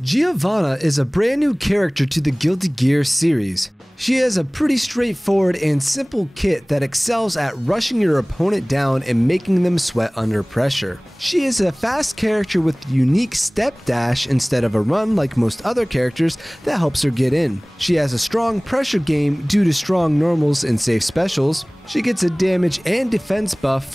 Giovanna is a brand new character to the Guilty Gear series. She has a pretty straightforward and simple kit that excels at rushing your opponent down and making them sweat under pressure. She is a fast character with unique step dash instead of a run like most other characters that helps her get in. She has a strong pressure game due to strong normals and safe specials. She gets a damage and defense buff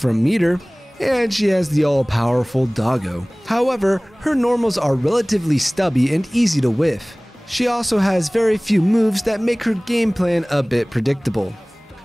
from meter, and she has the all-powerful doggo. However, her normals are relatively stubby and easy to whiff. She also has very few moves that make her game plan a bit predictable.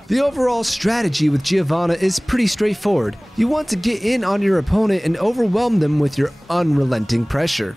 The overall strategy with Giovanna is pretty straightforward. You want to get in on your opponent and overwhelm them with your unrelenting pressure.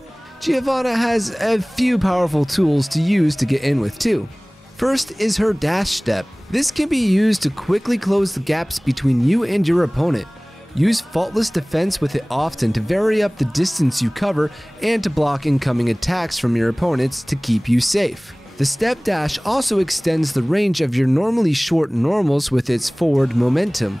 Giovanna has a few powerful tools to use to get in with too. First is her dash step. This can be used to quickly close the gaps between you and your opponent. Use faultless defense with it often to vary up the distance you cover and to block incoming attacks from your opponents to keep you safe. The step dash also extends the range of your normally short normals with its forward momentum.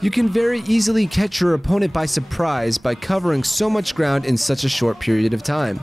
You can very easily catch your opponent by surprise by covering so much ground in such a short period of time.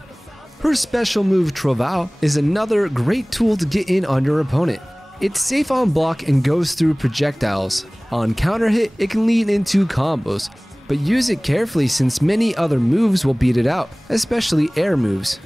Her special move Trovão is another great tool to get in on your opponent. It's safe on block and goes through projectiles. On counter hit, it can lead into combos, but use it carefully since many other moves will beat it out, especially air moves.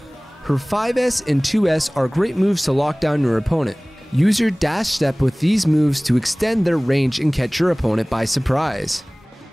Her 5S and 2S are great moves to lock down your opponent. Use your dash step with these moves to extend their range and catch your opponent by surprise.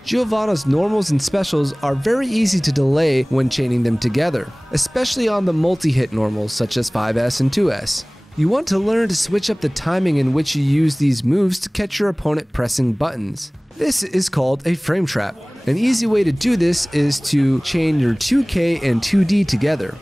Giovanna's normals and specials are very easy to delay when chaining them together, especially on the multi-hit normals such as 5S and 2S. You want to learn to switch up the timing in which you use these moves to catch your opponent pressing buttons. This is called a frame trap. An easy way to do this is to chain your 2K and 2D together.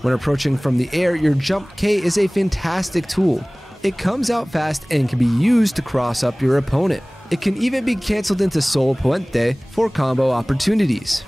When approaching from the air, your jump K is a fantastic tool. It comes out fast and can be used to cross up your opponent. It can even be cancelled into Sol Poente for combo opportunities.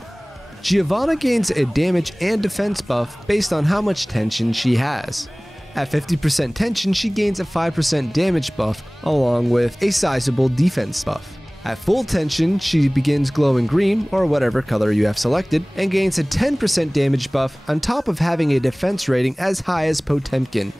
Giovanna gains a damage and defense buff based on how much tension she has. At 50% tension, she gains a 5% damage buff along with a sizable defense buff. At full tension, she begins glowing green, or whatever color you have selected, and gains a 10% damage buff on top of having a defense rating as high as Potemkin.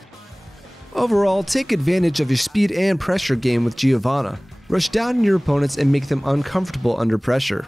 Overall, take advantage of your speed and pressure game with Giovanna. Rush down your opponents and make them uncomfortable under pressure.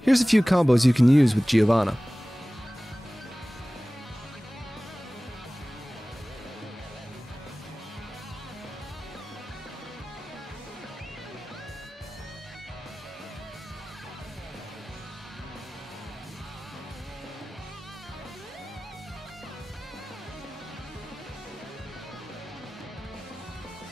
Here's a few combos you can use with Giovanna.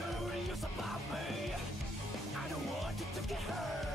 curious about me I don't want you to get hurt.